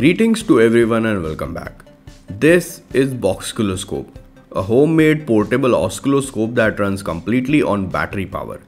Greetings to everyone and welcome back. This is BOXcilloscope, a homemade portable oscilloscope that runs completely on battery power,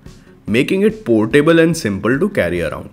making it portable and simple to carry around.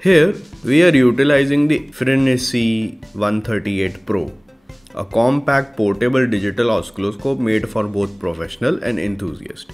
Here, we are utilizing the FNIRSI 138 Pro, a compact portable digital oscilloscope made for both professional and enthusiast.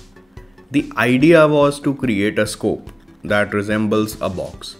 The idea was to create a scope that resembles a box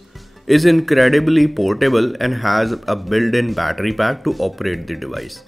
is incredibly portable and has a built-in battery pack to operate the device.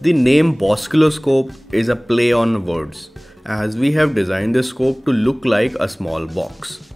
The name BOXcilloscope is a play on words as we have designed the scope to look like a small box.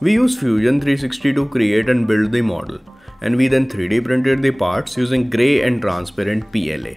We used Fusion 360 to create and build the model and we then 3D printed the parts using grey and transparent PLA.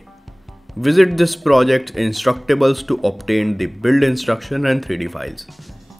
Visit this project's instructables to obtain the build instruction and 3D files.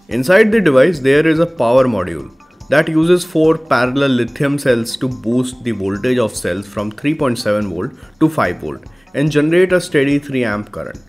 Inside the device there is a power module that uses four parallel lithium cells to boost the voltage of cells from 3.7 volt to 5 volt and generate a steady 3 amp current.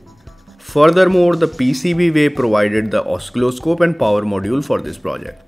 Furthermore, the PCBWay provided the oscilloscope and power module for this project.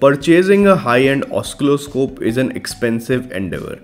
Purchasing a high-end oscilloscope is an expensive endeavor.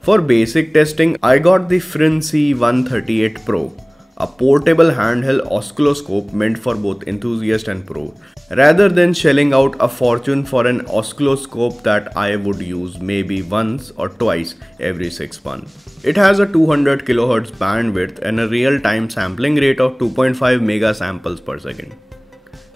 For basic testing, I got the FNIRSI 138 Pro a portable handheld oscilloscope meant for both enthusiast and pro, rather than shelling out a fortune for an oscilloscope that I would use maybe once or twice every 6 months. It has a 200 kHz bandwidth and a real-time sampling rate of 2.5 mega samples per second.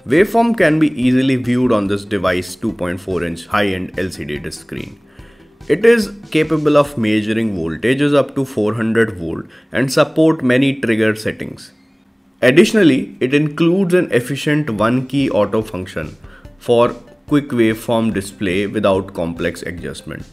Waveform can be easily viewed on this device 2.4 inch high-end LCD screen. It is capable of measuring voltages up to 400 volt and support many trigger settings. Additionally, it includes an efficient one key auto function for quick waveform display without complex adjustment.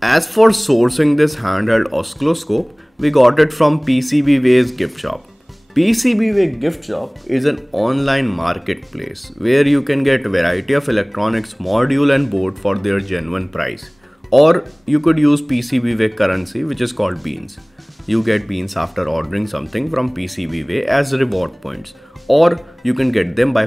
As for sourcing this handheld oscilloscope, we got it from PCBWay's gift shop. PCBWay Gift Shop is an online marketplace where you can get a variety of electronics module and board for their genuine price. Or you could use PCBWay currency which is called beans. You get beans after ordering something from PCBWay as reward points or you can get them by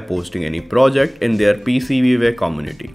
posting any project in their PCBWay community.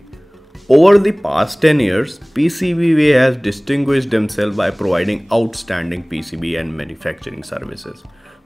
Over the past 10 years, PCBWay has distinguished themselves by providing outstanding PCB and manufacturing services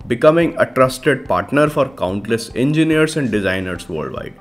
becoming a trusted partner for countless engineers and designers worldwide.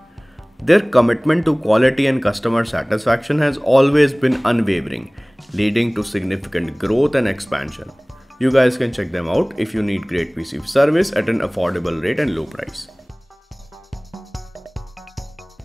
Their commitment to quality and customer satisfaction has always been unwavering, leading to significant growth and expansion. You guys can check them out if you need great PC service at an affordable rate and low price.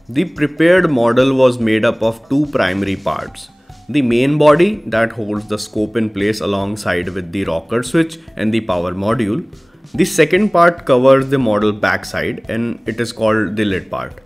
The prepared model was made up of two primary parts. The main body that holds the scope in place alongside with the rocker switch and the power module the second part covers the model backside and it is called the lid part.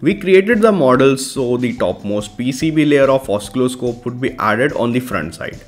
We created the model so the topmost PCB layer of oscilloscope would be added on the front side.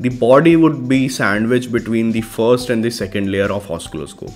The body would be sandwiched between the first and the second layer of oscilloscope.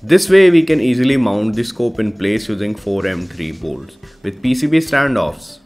This way we can easily mount the scope in place using 4 M3 bolts with PCB standoffs.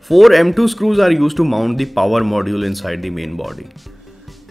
4 M2 screws are used to mount the power module inside the main body.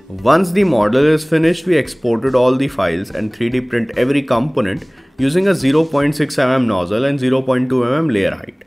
Once the model is finished, we exported all the files and 3D print every component using a 0.6 mm nozzle and 0.2 mm layer height.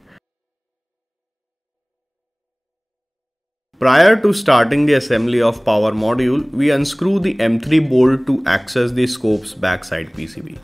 Prior to starting the assembly of power module, we unscrew the M3 bolt to access the scope's backside PCB.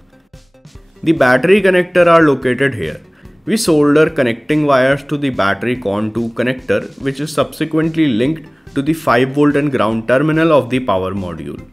The battery connector are located here. We solder connecting wires to the battery CON 2 connector which is subsequently linked to the 5 volt and ground terminal of the power module.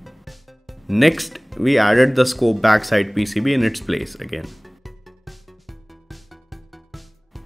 Next, we added the scope backside PCB in its place again.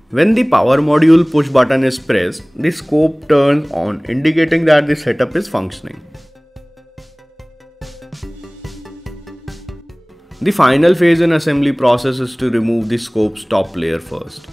When the power module push button is pressed, the scope turns on indicating that the setup is functioning. The final phase in assembly process is to remove the scope's top layer first.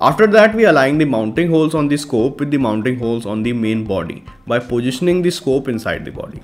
After that we align the mounting holes on the scope with the mounting holes on the main body by positioning the scope inside the body.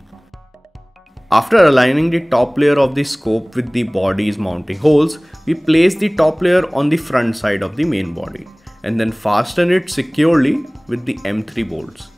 After aligning the top layer of the scope with the body's mounting holes, we place the top layer on the front side of the main body and then fasten it securely with the M3 bolts.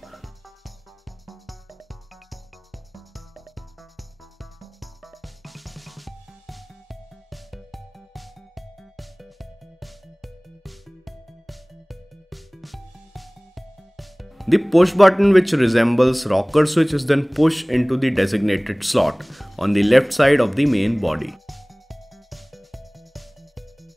The push button which resembles rocker switch is then pushed into the designated slot on the left side of the main body.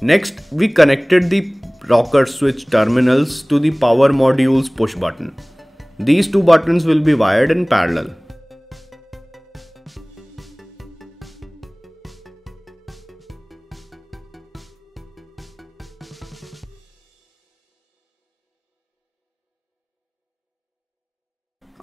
Next, we connected the rocker switch terminals to the power module's push button. These two buttons will be wired in parallel.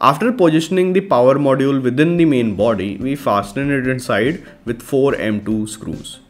After positioning the power module within the main body, we fasten it inside with 4 M2 screws.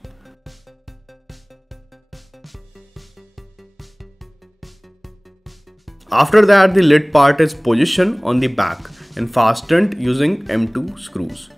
After that the lid part is positioned on the back and fastened using M2 screws.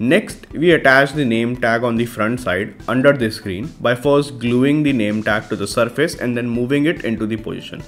Next, we attach the name tag on the front side under the screen by first gluing the name tag to the surface and then moving it into the position.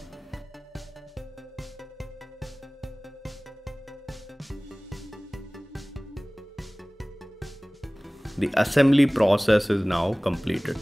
The assembly process is now completed.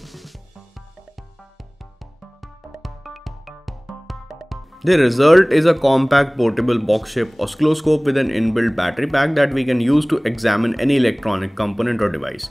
The result is a compact portable box shaped oscilloscope with an inbuilt battery pack that we can use to examine any electronic component or device.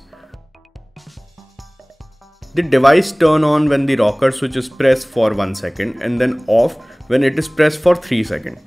The device turn on when the rocker switch is pressed for 1 second and then off when it is pressed for 3 seconds.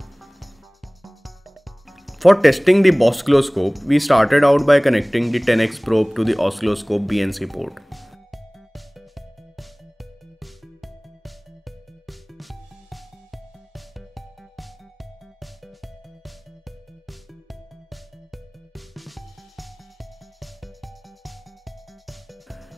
For testing the BOXcilloscope, we started out by connecting the 10x probe to the oscilloscope BNC port.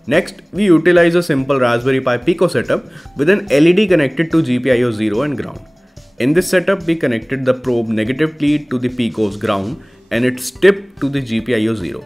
Next, we utilize a simple Raspberry Pi Pico setup with an LED connected to GPIO 0 and ground. In this setup, we connected the probe negatively to the Pico's ground and its tip to the GPIO 0.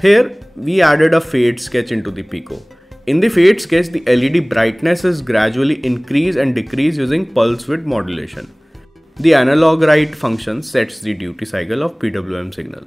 Here, we added a fade sketch into the Pico. In the fade sketch, the LED brightness is gradually increase and decrease using pulse width modulation. The analog write function sets the duty cycle of PWM signal.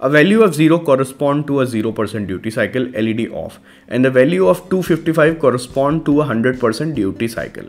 A value of 0 correspond to a 0% duty cycle LED off and the value of 255 correspond to a 100% duty cycle.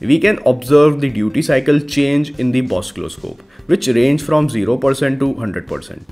We can observe the duty cycle change in the BOXcilloscope, which range from 0% to 100%.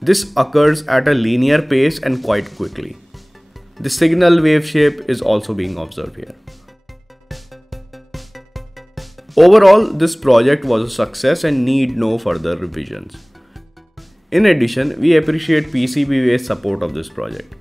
This occurs at a linear pace and quite quickly. The signal wave shape is also being observed here. Overall, this project was a success and need no further revisions. In addition, we appreciate PCBWay's support of this project.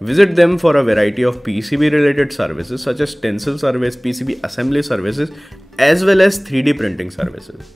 Visit them for a variety of PCB related services such as stencil service, PCB assembly services, as well as 3D printing services.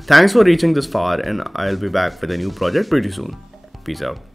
Thanks for reaching this far and I'll be back with a new project pretty soon. Peace out.